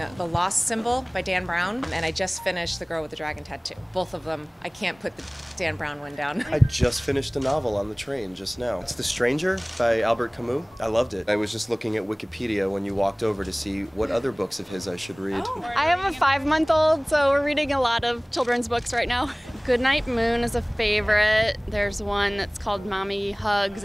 Uh, the Lost Symbol by Dan Brown, and I just finished The Girl with the Dragon Tattoo. Both of them. I can't put the Dan Brown one down. I just finished a novel on the train just now. It's The Stranger by Albert Camus. I loved it. I was just looking at Wikipedia when you walked over to see what other books of his I should read. Oh, I have a five month old, so we're reading a lot of children's books right now. Goodnight Moon is a favorite. There's one that's called Mommy Hugs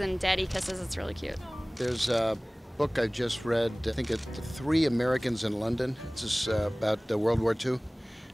and Daddy Kisses. It's really cute. There's a book I just read, I think it's Three Americans in London. It's just, uh, about uh, World War II,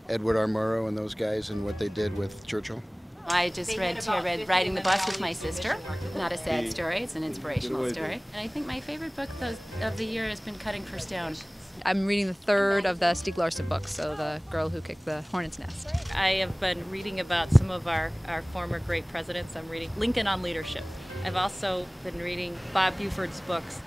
Edward R. Murrow and those guys and what they did with Churchill. I just read, I read Riding the Bus with My Sister. Not a sad story, it's an inspirational story. And I think my favorite book of the- of the year has been Cutting for Stone. I'm reading the third of the Stieg Larsson books, so the girl who kicked the hornet's nest. I have been reading about some of our, our former great presidents. I'm reading Lincoln on Leadership. I've also been reading Bob Buford's books,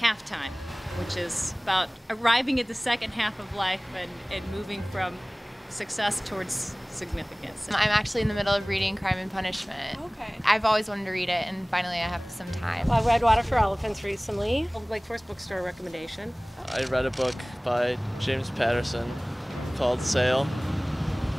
Halftime, which is about arriving at the second half of life and, and moving from success towards significance. I'm actually in the middle of reading Crime and Punishment. Okay. I've always wanted to read it, and finally I have some time. Well, I read Water for Elephants recently. Like first bookstore recommendation. I read a book by James Patterson called Sail,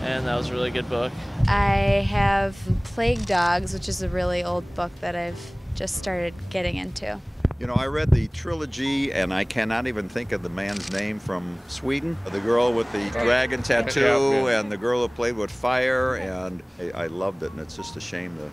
and that was a really good book. I have Plague Dogs, which is a really old book that I've just started getting into. You know, I read the trilogy, and I cannot even think of the man's name from Sweden. The girl with the dragon tattoo, Yeah, yeah. and the girl who played with fire, and I, I loved it. And it's just a shame the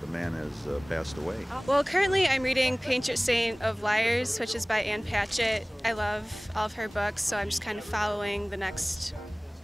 the man has uh, passed away. Well, currently I'm reading Patron Saint of Liars, which is by Ann Patchett. I love all of her books, so I'm just kind of following the next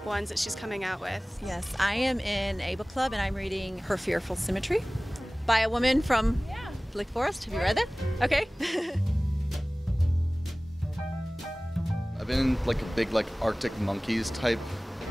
ones that she's coming out with. Yes, I am in a book club and I'm reading Her Fearful Symmetry by a woman from Lake Forest. Have you read that? Okay. I've been in like a big like Arctic Monkeys type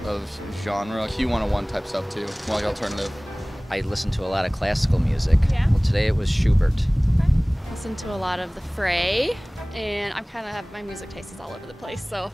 of genre, Q101 type stuff too, more like alternative. I listen to a lot of classical music. Yeah. Well, today it was Schubert. Listen to a lot of The Fray, and I'm kind of have my music tastes is all over the place. So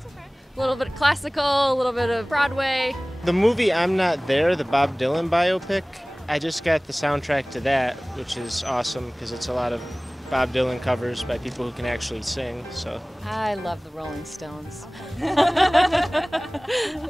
a little bit of classical, a little bit of Broadway. The movie I'm Not There, the Bob Dylan biopic, I just got the soundtrack to that, which is awesome because it's a lot of Bob Dylan covers by people who can actually sing. So I love the Rolling Stones.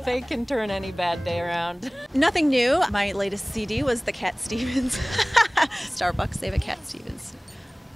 they can turn any bad day around. Nothing new. My latest CD was the Cat Stevens. Starbucks, they have a Cat Stevens.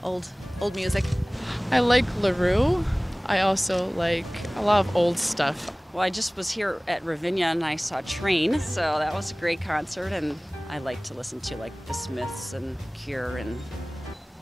Old, old music. I like LaRue. I also like a lot of old stuff. Well, I just was here at Ravinia and I saw Train, so that was a great concert. And I like to listen to like the Smiths and Cure and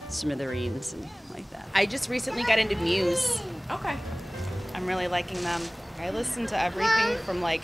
Smithereens and like that. I just recently got into Muse. Okay. I'm really liking them. I listen to everything from like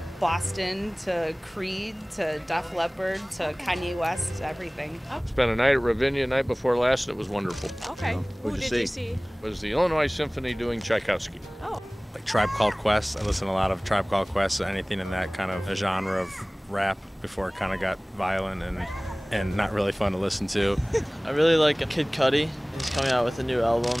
Boston to Creed to Def Leppard to Kanye West, everything. Oh. Spent a night at Ravinia night before last, and it was wonderful. Okay. Who Who'd you did you see? see? It was the Illinois Symphony doing Tchaikovsky. Oh. Like Tribe Called Quest. I listen to a lot of Tribe Called Quest, anything in that kind of a genre of rap before it kind of got violent and and not really fun to listen to. I really like Kid Cudi. He's coming out with a new album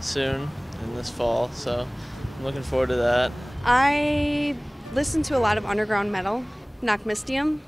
soon in this fall, so I'm looking forward to that. I listen to a lot of underground metal, Knockmistium.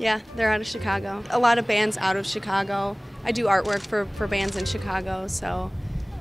Yeah, they're out of Chicago. A lot of bands out of Chicago. I do artwork for, for bands in Chicago, so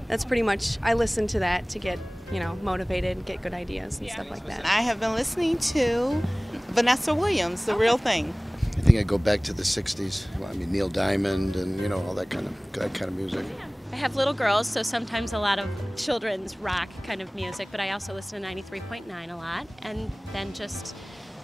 that's pretty much, I listen to that to get, you know, motivated, get good ideas and stuff like that. I have been listening to Vanessa Williams, The Real Thing. I think I go back to the 60s. Well, I mean, Neil Diamond and, you know, all that kind of, that kind of music. I have little girls, so sometimes a lot of children's rock kind of music, but I also listen to 93.9 a lot, and then just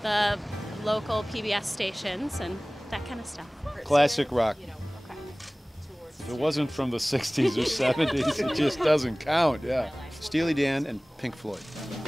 the local PBS stations and that kind of stuff. Classic rock. If it wasn't from the 60s or 70s, it just doesn't count, yeah. Steely Dan and Pink Floyd.